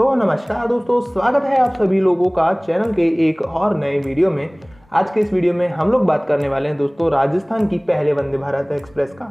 तो नमस्कार दोस्तों, स्वागत है आप सभी लोगों का चैनल के एक और नए वीडियो में। आज के इस वीडियो में हम लोग बात करने वाले हैं दोस्तों राजस्थान की पहले वंदे भारत एक्सप्रेस का।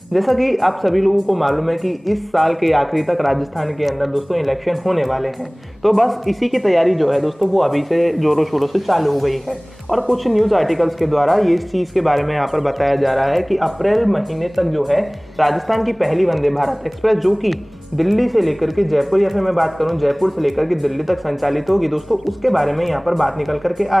जैसा कि आप सभी लोगों को मालूम है कि इस साल के आखिरी तक राजस्थान के अंदर दोस्तों इलेक्शन होने वाले हैं। तो बस इसी की तैयारी जो है दोस्तों, वो अभी से जोरों शोरों से चालू हो गई है। और कुछ न्यूज़ आर्टिकल्स के द्वारा ये इस चीज़ के बारे में यहाँ पर बताया जा रहा है कि अप्रैल महीने तक जो है राजस्थान की पहली वंदे भारत एक्सप्रेस, जो कि दिल्ली से लेकर के जयपुर, या फिर मैं बात करूँ जयपुर से लेकर के दिल्ली तक संचालित होगी, दोस्तों, उसके बारे में यहाँ पर बात निकल करके आ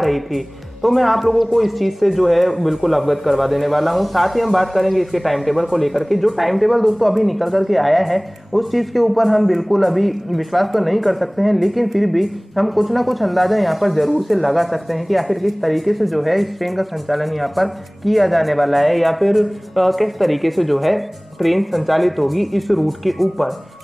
रही थी। तो मैं आप लोगों को इस चीज़ से जो है बिल्कुल अवगत करवा देने वाला हूँ। साथ ही हम बात करेंगे इसके टाइम टेबल को लेकर के। जो टाइम टेबल दोस्तों अभी निकल करके आया है, उस चीज़ के ऊपर हम बिल्कुल अभी विश्वास तो नहीं कर सकते हैं, लेकिन फिर भी हम कुछ ना कुछ अंदाज़ा यहाँ पर ज़रूर से लगा सकते हैं कि आखिर किस तरीके से जो है इस ट्रेन का संचालन यहाँ पर किया जाने वाला है या फिर किस तरीके से जो है ट्रेन संचालित होगी इस रूट के ऊपर।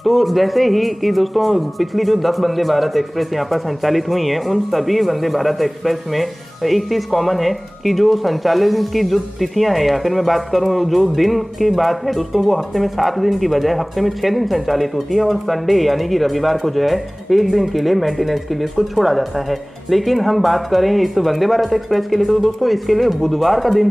तो जैसे ही कि दोस्तों पिछली जो 10 वंदे भारत एक्सप्रेस यहाँ पर संचालित हुई हैं, उन सभी वंदे भारत एक्सप्रेस में एक चीज़ कॉमन है कि जो संचालन की जो तिथियाँ हैं, या फिर मैं बात करूँ जो दिन की बात है, दोस्तों, वो हफ़्ते में सात दिन की बजाय हफ़्ते में छः दिन संचालित होती है और संडे यानी कि रविवार को जो है, एक दिन के लिए मेंटेनेंस के लिए इसको छोड़ा जाता है। लेकिन हम बात करें इस वंदे भारत एक्सप्रेस के लिए तो दोस्तों, इसके लिए बुधवार का दिन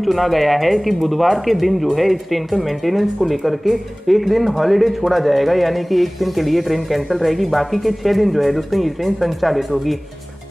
चुना गया है कि बुधवार के दिन जो है, इस ट्रेन के मेंटेनेंस को लेकर के एक दिन हॉलीडे छोड़ा जाएगा, यानी कि एक दिन के लिए ट्रेन कैंसिल रहेगी, बाकी के छः दिन जो है, दोस्तों, ये ट्रेन संचालित होगी।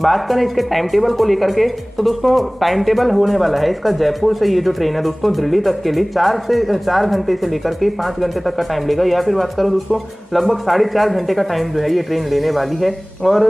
बात करें इसके टाइम टेबल को लेकर के तो दोस्तों टाइम टेबल होने वाला है इसका जयपुर से ये जो ट्रेन है दोस्तों, दिल्ली तक के लिए चार से, चार घंटे से लेकर के पाँच घंटे तक का टाइम लेगा। या फिर बात करो दोस्तों, लगभग साढ़े चार घंटे का टाइम जो है ये ट्रेन लेने वाली है। और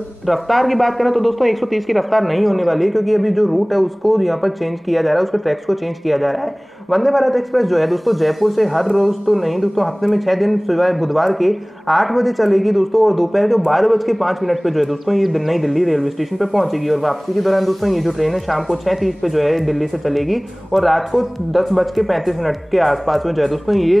रफ्तार की बात करें तो दोस्तों, एक सौ तीस की रफ्तार नहीं होने वाली है, क्योंकि अभी जो रूट है उसको यहाँ पर चेंज किया जा रहा है, उसके ट्रैक्स को चेंज किया जा रहा है। वंदे भारत एक्सप्रेस जो है दोस्तों, जयपुर से हर रोज तो नहीं, दोस्तों, हफ़्ते में छह दिन सुबह बुधवार के आठ बजे चलेगी दोस्तों, और दोपहर के बारह बज के मिनट पे जो है दोस्तों, ये नई दिल्ली रेलवे स्टेशन पे पहुंचेगी और वापसी के दौरान दोस्तों, ये जो ट्रेन है, शाम को छह तीस पे जो है, दिल्ली से चलेगी और रात को दस बज के पैंतीस मिनट के आसपास में जो है दोस्तों, ये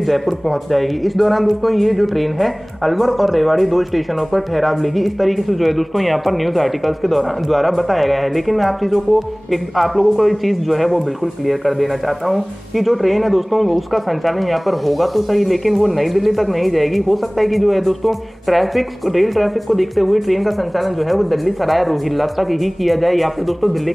जयपुर पहुँच जाएगी। इस दौरान दोस्तों, ये जो ट्रेन है, अलवर और रेवाड़ी दो स्टेशनों पर ठहराव लेगी। इस तरीके से जो है दोस्तों, यहाँ पर न्यूज़ आर्टिकल्स के दौरान द्वारा बताया गया है। लेकिन मैं आप चीज़ों को एक, आप लोगों को ये चीज़ जो है, वो बिल्कुल क्लियर कर देना चाहता हूँ कि जो ट्रेन है दोस्तों उसका संचालन यहाँ पर होगा तो सही, लेकिन वो नई दिल्ली तक नहीं जाएगी। हो सकता है कि जो है दोस्तों ट्रैफ़िक रेल ट्रैफ़िक को देखते हुए ट्रेन का संचालन जो है, वो दिल्ली सराय रोहिल्ला तक ही किया जाए या फिर दोस्तों दिल्ली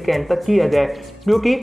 कैंट तक किया जाए, क्योंकि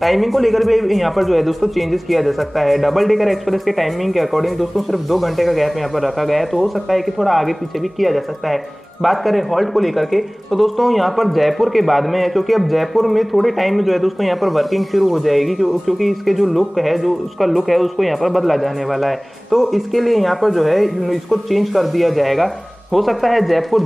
टाइमिंग को लेकर भी यहाँ पर जो है दोस्तों चेंजेस किया जा सकता है। डबल डेकर एक्सप्रेस के टाइमिंग के अकॉर्डिंग दोस्तों सिर्फ़ दो घंटे का गैप यहाँ पर रखा गया है तो हो सकता है कि थोड़ा आगे पीछे भी किया जा सकता है। बात करें हॉल्ट को लेकर के तो दोस्तों यहाँ पर जयपुर के बाद में है, क्योंकि अब जयपुर में थोड़े टाइम में जो है दोस्तों यहाँ पर वर्किंग शुरू हो जाएगी क्योंकि इसके जो लुक है, जो उसका लुक है, उसको यहाँ पर बदला जाने वाला है। तो इसके लिए यहाँ पर जो है इसको चेंज कर दिया जाएगा। हो सकता है जयपुर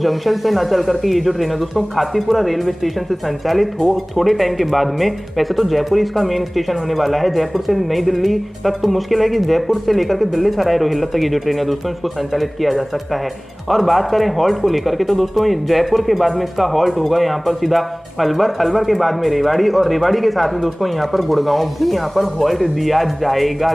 जंक्शन से न चल करके ये जो ट्रेन है दोस्तों, खातीपुरा रेलवे स्टेशन से संचालित हो थोड़े टाइम के बाद में, वैसे तो जयपुर इसका मेन स्टेशन होने वाला है। जयपुर से नई दिल्ली तक तो मुश्किल है कि जयपुर से लेकर के दिल्ली सराय रोहिल्ला तक ये जो ट्रेन है दोस्तों, इसको संचालित किया जा सकता है। और बात करें हॉल्ट को लेकर के तो दोस्तों, जयपुर के बाद में इसका हॉल्ट होगा यहाँ पर सीधा अलवर अलवर के बाद में रेवाड़ी और रेवाड़ी के साथ में दोस्तों यहाँ पर गुड़गांव भी यहाँ पर हॉल्ट दिया जाएगा,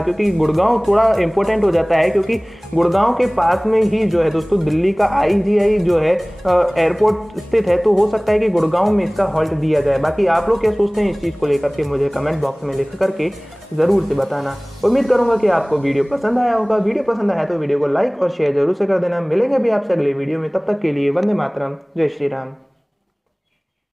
क्योंकि गुड़गांव थोड़ा इंपॉर्टेंट हो जाता है, क्योंकि गुड़गांव के पास में ही जो है दोस्तों दिल्ली का आईजीआई जो है एयरपोर्ट स्थित है तो हो सकता है कि गुड़गांव में इसका हॉल्ट दिया जाए। बाकी आप लोग क्या सोचते हैं इस चीज़ को लेकर के मुझे कमेंट बॉक्स में लिख करके ज़रूर से बताना। उम्मीद करूँगा कि आपको वीडियो पसंद आया होगा। वीडियो पसंद आया तो वीडियो को लाइक और शेयर ज़रूर से कर देना। मिलेंगे भी आपसे अगले वीडियो में। तब तक के लिए वंदे मातरम। जय श्री राम।